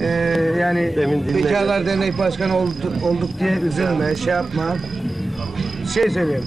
e, yani. Bekarlar Dernek Başkanı olduk, olduk diye üzülme, şey yapma. Şey söyleyeyim.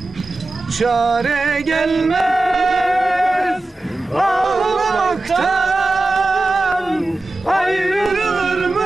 Çare gelmez ağlamaktan ayrılır mı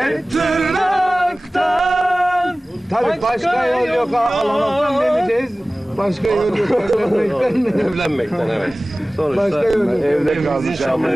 et tırnaktan Tabii başka yol yok ağlamaktan demeyeceğiz. Başka yol yok evlenmekten. Evlenmekten evet. Sonuçta Başka yol yok. evde kalmış ama.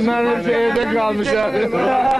Bunlar hepsi evde kalmış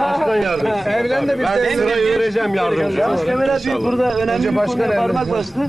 Başkan yardımcısı. Evlen de bir Ben sırayı vereceğim yardımcı. Mehmet abi burada önemli bir konuya parmak bastı.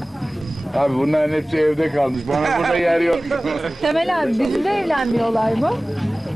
Abi bunların hepsi evde kalmış. Bana burada yer yok. Temel abi bizimle evlenmiyorlar mı?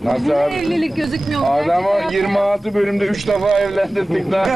Nasıl abi? evlilik gözükmüyor? Adamı Gerçekten 26 bölümde 3 defa evlendirdik daha.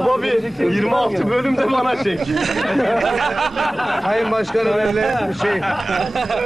Baba bir 26 bölümde bana çek. Sayın Başkanım öyle şey.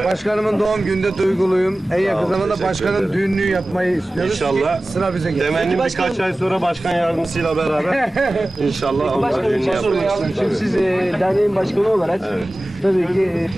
Başkanımın doğum gününde duyguluyum. En yakın zamanda başkanın ederim. düğününü yapmayı istiyoruz. İnşallah. Ki Sıra bize gelir. Temennim birkaç ay sonra başkan yardımcısıyla beraber inşallah onlar Başkanım bir düğünü şey sormak yapacağız. istiyorum. Siz e, derneğin başkanı olarak tabii ki e,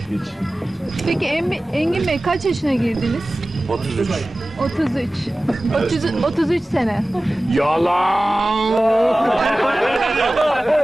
Peki Em- Engin Bey kaç yaşına girdiniz? 33. 33. 30, 33 sene. Yalan.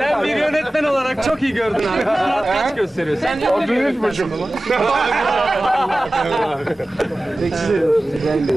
Sen bir yönetmen olarak çok iyi gördün abi. Surat kaç gösteriyor? Sen 33 buçuk.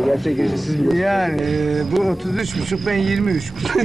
Gerçek yaşı siz biliyorsunuz. Yani e, bu 33 buçuk ben 23 buçuk.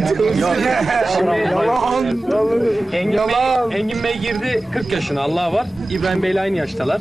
Engin Yalan. Bey, Engin Bey girdi 40 yaşına Allah var. İbrahim Bey'le aynı yaştalar.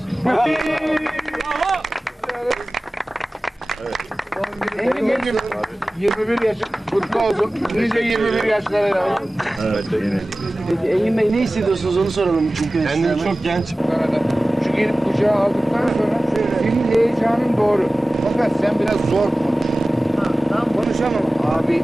Engin Beyciğim 21 yaşın kutlu olsun. Nice 21 yaşlara ya. Peki Engin Bey ne hissediyorsunuz onu soralım çünkü. Kendimi çok genç. Şu gelip kucağa aldıktan sonra senin heyecanın doğru. Fakat sen biraz zor konuş. Tamam konuşamam. Abi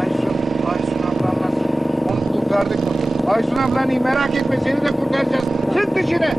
Aysun, Aysun ablan nasıl? Onu kurtardık mı? Aysun ablan iyi merak etme seni de kurtaracağız. Sık dişine.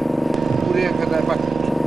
Buraya kadar bak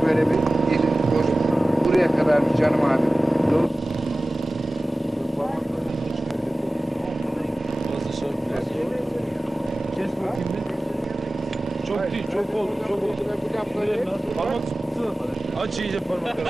böyle bir. Buraya kadar bir canım abi. Dur. Çok değil, çok oldu, çok oldu. Parmak Aç iyice parmakları.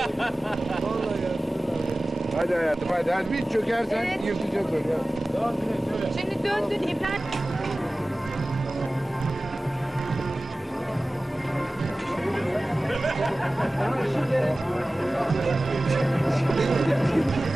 Hadi hayatım hadi hadi bir çökersen yırtacağız onu ya. Şimdi döndün İbrahim.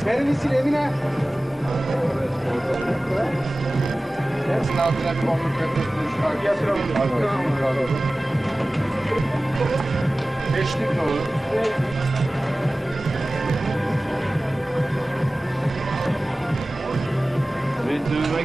Benim için Emine. Hepsinin altına bir onluk yapıyorsun. Yatıralım. Beşlik ne olur?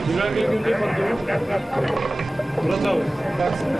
Güzel bir günde patlıyorum. Murat abi.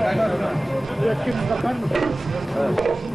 Yani gözünü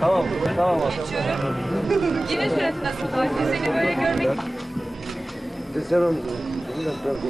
Tamam, tamam. Yine süresi nasıl? Seni böyle görmek dakika.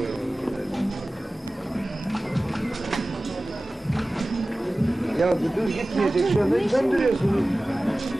Ya dur gitmeyecek şu anda. Sen duruyorsun.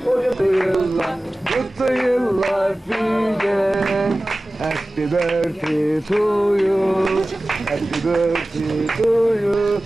Mutlu yıllar, mutlu yıllar Figen. Happy birthday to you. Happy birthday to you.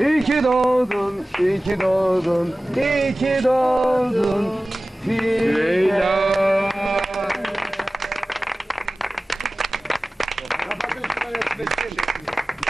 İyi ki doğdun, iyi ki doğdun, iyi ki doğdun. Figen.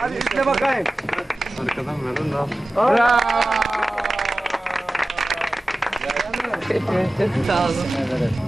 Hadi üfle bakayım.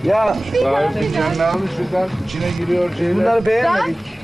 Ya Sahip canını alın şuradan içine giriyor şeyler. bunları beğenmedik.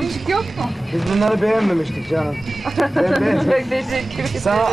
Küçük yok mu? Biz bunları beğenmemiştik canım. Ben beğenmedim. Teşekkür Sana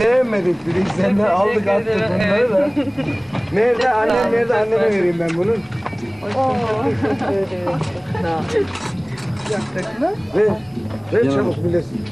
beğenmedik dedik. Sen de aldık attık bunları da. Nerede annem nerede anneme vereyim ben bunu. Ver. Ver çabuk bilesin.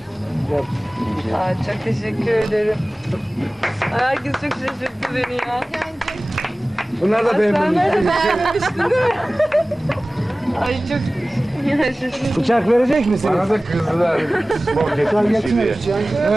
Aa, çok teşekkür ederim. Herkes çok şaşırttı beni ya. Bunlar da Sen beğenmemiş. böyle beğenmemiştin değil mi? Ay çok. Bıçak verecek misiniz? Bana da kızdılar. Bok etmiş diye.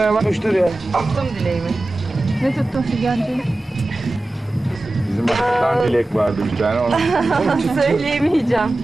He bakmıştır ya. Tuttum dileğimi. Ne tuttun Figen'ciğim? Bizim başkan dilek vardı bir tane. Onu Söyleyemeyeceğim.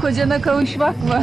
Kocana kavuşmak mı?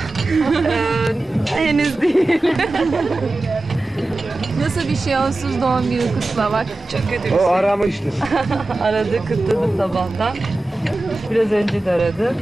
Ee, henüz değil. Nasıl bir şey onsuz doğum günü kutlamak? Çok kötü bir O şey. aramıştır. Aradı, kutladı sabahtan. Biraz önce de aradı.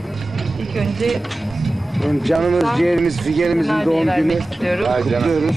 İlk önce Canımız, ciğerimiz, figenimizin doğum günü. istiyorum. Kutluyoruz.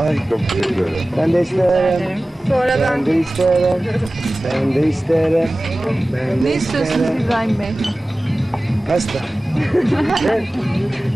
Ay çok teşekkür ederim. Ben de isterim. Sonra Ben de isterim. Ben de isterim. Ben de Ne istiyorsunuz İbrahim Bey? Hasta.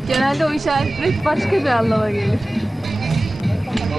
Genelde o işaret başka bir anlama gelir.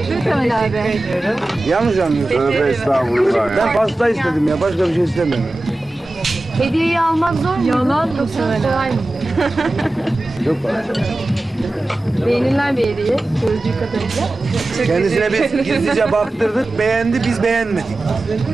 Mi Temel abi? Yanlış anlıyorsun. Tövbe estağfurullah ya. Ben pasta istedim ya. Başka bir şey istemiyorum. Hediyeyi almak zor mu? Yalan mı Temel abi? Yok. Beğenirler bir hediye. Gördüğü kadarıyla. Kendisine biz gizlice baktırdık. Beğendi, biz beğenmedik.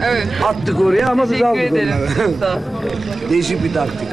Evet. Attık oraya ama biz Teşekkür aldık ederim. onları. Sağ ol. Değişik bir taktik.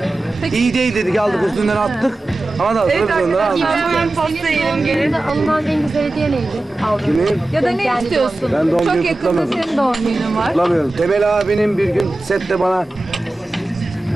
İyi değil dedik aldık üstünden attık. Ama daha sonra Evet biz onları aldık. arkadaşlar ben pasta yiyelim gelin. alınan en güzel hediye neydi? Aldın. Kimin? Ya da ne istiyorsun? Ben doğum Çok günü yakında kutlamadım. senin doğum günün var. Kutlamıyorum. Temel abinin bir gün sette bana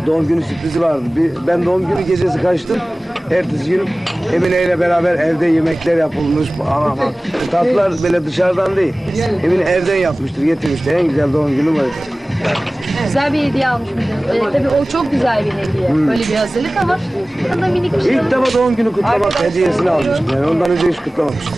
doğum günü sürprizi vardı. Bir, ben doğum günü gecesi kaçtım. Ertesi gün Emine ile beraber evde yemekler yapılmış. Ama tatlılar böyle dışarıdan değil. Emine evden yapmıştır, getirmiştir. En güzel doğum günü buydu. Güzel bir hediye almış mıydın? Ee, tabii o çok güzel bir hediye. Böyle bir hazırlık ama yanında minik bir şey. İlk defa doğum günü kutlamak hediyesini almıştım. Yani ondan önce hiç kutlamamıştım.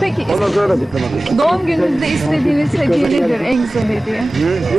Peki Ondan sonra da kutlamadım. doğum gününüzde istediğiniz hediye nedir? En güzel hediye.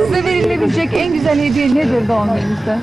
Size verilebilecek en güzel hediye nedir doğum gününüzde?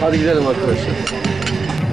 Hadi gidelim arkadaşlar.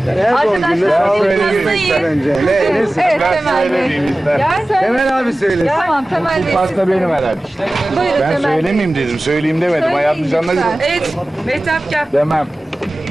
Gününde Arkadaşlar, benim pastayı- önce. Ne, ne Evet Temel Bey. Sen. Temel abi söylesin. Tamam Temel Bey. Pasta benim herhalde. Buyurun Ben Temel Bey. söylemeyeyim dedim. Söyleyeyim demedim. Söyleyin Hayatınız anladınız. lütfen. Evet. Mehtap gel. Demem.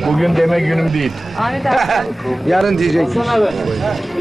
Bugün deme günüm değil. Ahmet abi. Yarın diyeceksin.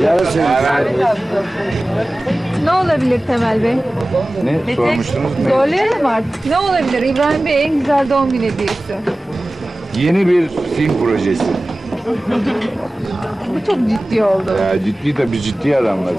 Yarın söyleyeceksin. Ne olabilir Temel Bey? Ne sormuştunuz? Ne? Zorlayalım artık. Ne olabilir İbrahim Bey en güzel doğum günü hediyesi? Yeni bir film projesi. Bu çok ciddi oldu. Ya ciddi tabii ciddi adamlar.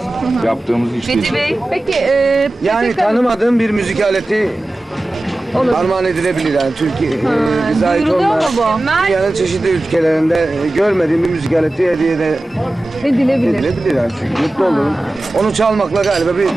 Yaptığımız işte. Fethi Bey. Peki e, Yani Petek Hanım- tanımadığım bir müzik aleti Olur. armağan edilebilir yani Türkiye e, bize ait Duyuruluyor mu olmayan bu? dünyanın çeşitli ülkelerinde e, görmediğim bir müzik aleti hediye de Edilebilir. edilebilir yani çünkü mutlu olurum. Onu çalmakla galiba bir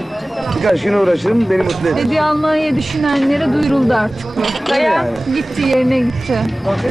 birkaç gün uğraşırım beni mutlu eder. Hediye almayı düşünenlere duyuruldu artık bu. Yani. Gitti yerine gitti.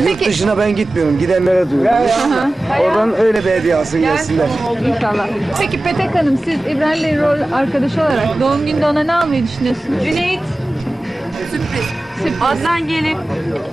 Yurt dışına ben gitmiyorum gidenlere duyuruyorum. Oradan öyle bir hediye alsın gelsinler. İnşallah. Peki Petek Hanım siz İbrahim Bey'in rol arkadaşı olarak doğum günde ona ne almayı düşünüyorsunuz? Cüneyt. Sürpriz. Adnan gelip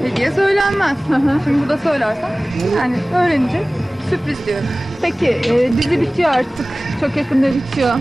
Hediye söylenmez. Şimdi burada söylersem yani öğrenince sürpriz diyorum. Peki e, dizi bitiyor artık. Çok yakında bitiyor.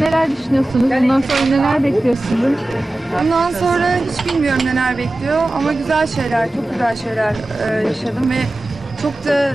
Neler düşünüyorsunuz? Bundan sonra neler bekliyorsunuz? Bundan sonra hiç bilmiyorum neler bekliyor ama güzel şeyler, çok güzel şeyler e, yaşadım ve çok da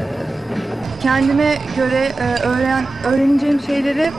kendime göre e, öğren öğreneceğim şeyleri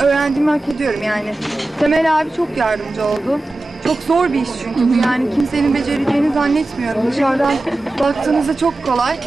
öğrendiğimi hak ediyorum yani. Temel abi çok yardımcı oldu. Çok zor bir iş çünkü bu yani kimsenin becereceğini zannetmiyorum. Dışarıdan baktığınızda çok kolay.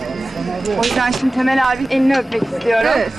O yüzden şimdi Temel abinin elini öpmek istiyorum. Evet.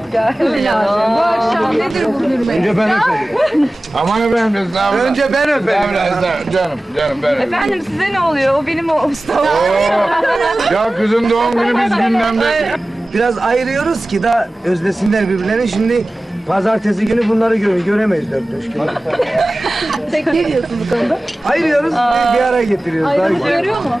Temel abi. Bu akşam nedir bu hürmet? Önce ben öperim. Aman efendim estağfurullah. Önce ben öperim. Estağfurullah, Canım canım ben. Efendim size ne oluyor? O benim o ustam. Oo, ya kızın doğum günü biz gündemde. Biraz ayırıyoruz ki daha özlesinler birbirlerini. Şimdi pazartesi günü bunları gö göremeyiz dört beş gün. Tek ne diyorsun bu konuda? Ayırıyoruz bir, bir araya getiriyoruz. Daha Ayrılık görüyor mu?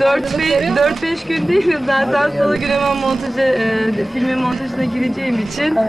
4-5 gün değil zaten salı günü hemen montaja, e, filmin montajına gireceğim için e,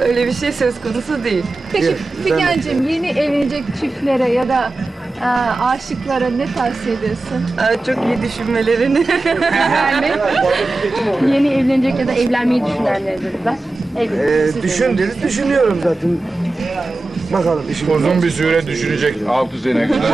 öyle bir şey söz konusu değil. Peki Evet, Figen'cim yeni evlenecek çiftlere ya da e, aşıklara ne tavsiye ediyorsun? E, çok iyi düşünmelerini. Yeni evlenecek ya da evlenmeyi düşünenlere dediler. Ee, düşün dedi, düşünüyorum zaten. Bakalım işim. Uzun bir süre düşünecek 6 sene kadar.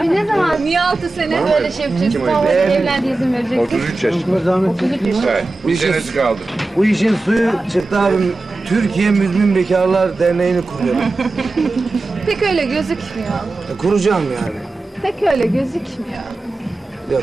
Abi ne zaman Niye 6 sene? böyle şey yapacaksın? Tam olarak evlendiği izin vereceksin. 33 yaşında. Evet, bir senesi kaldı. Bu işin suyu çıktı abim. Türkiye Müzmin Bekarlar Derneği'ni kuruyorum. Pek öyle gözükmüyor. E, Kuracağım yani. Pek öyle gözükmüyor. Yok.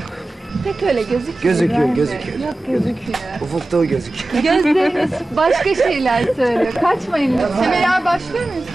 Pek öyle gözükmüyor. Gözüküyor, bence. gözüküyor. Yok gözüküyor. Ufukta o gözüküyor. Gözleriniz başka şeyler söylüyor. Kaçmayın abi başlıyor muyuz?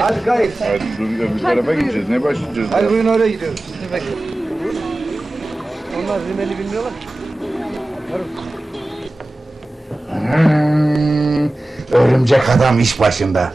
Hadi kayıt. Hadi dur öbür tarafa gideceğiz. Ne başlayacağız? Hadi bugün oraya gidiyoruz. Onlar rimeli bilmiyorlar. Hmm. Örümcek adam iş başında.